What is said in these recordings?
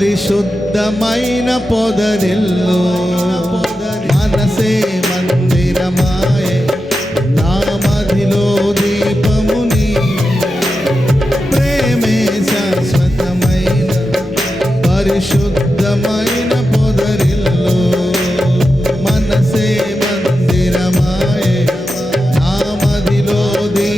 పరిశుద్ధమైన పొదరిల్లు మనసే మందిరమాయే. నామధిలో దీ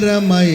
para mais.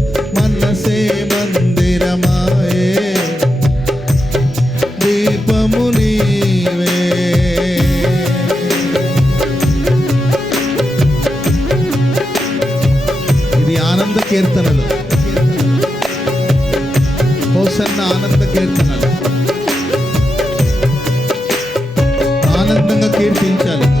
కీర్తించాలి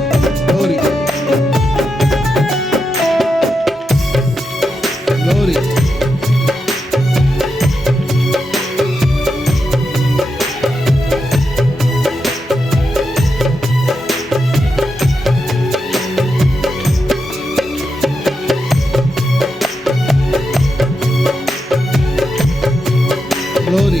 glory.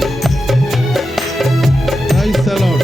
Praise the Lord.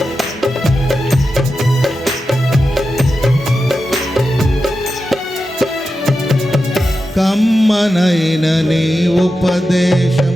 కమ్మనైన నీ ఉపదేశం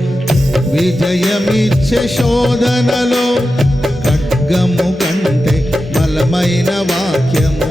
విజయమిచ్చే శోధనలో ఖడ్గము కంటే బలమైన వాక్యము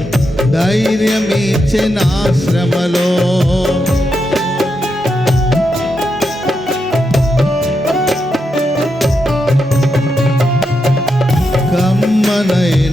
ధైర్యమిచ్చే నా శ్రమలో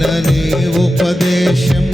విడిచిన నీ ఉపదేశం.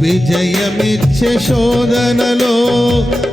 విజయమిచ్చే శోధనలో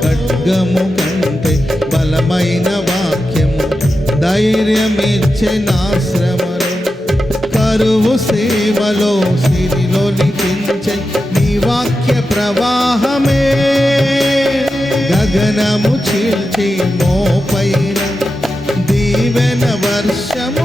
ఖడ్గము కంటే బలమైన వాక్యము ధైర్యమిచ్చే నాశ్రమలు కరువు సేవలో సిరిలో లిఖించే నీ వాక్య ప్రవాహమే. గగనము చీల్చి మోపైన దీవెన వర్షము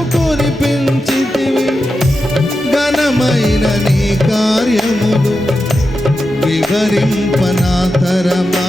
కరింపనా తరమా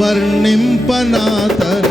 వర్ణింపనా తరమా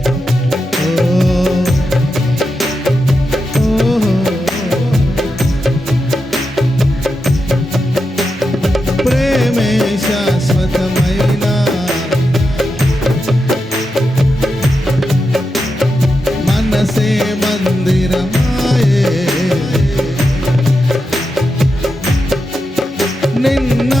నిన్నాశ్రయించిన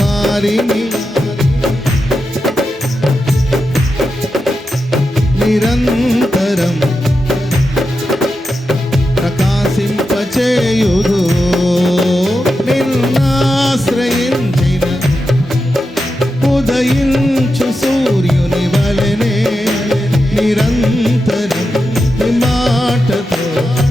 వారిని నిరంతరం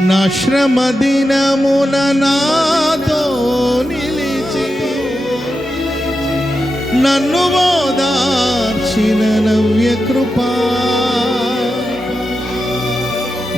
నా శ్రమ దినమున నాతో నిలిచి నన్ను ఓదార్చిన నవ్య కృపా.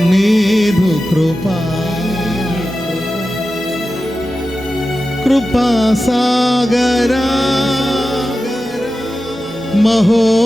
నీదు కృపా. కృపా సాగరా. మహోన్నతమైన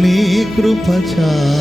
నీ కృపచా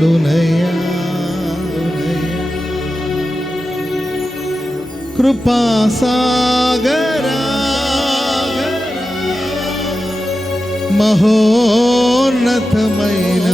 లునయా కృపా సాగరా మహోన్నతమైన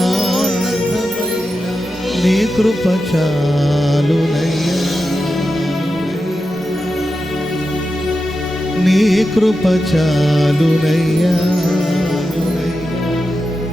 నీ కృప చాలునయ్యా నీ కృప చాలునయ్యా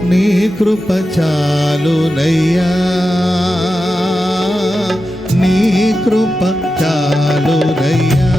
నీ కృప చాలునయ్యా. నీ కృప చాలునయ్యా.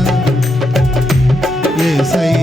ఏసయ్యా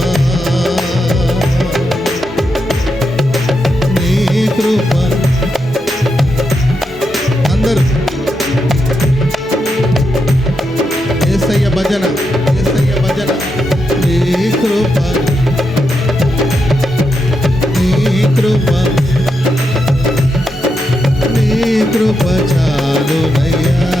Hallelujah.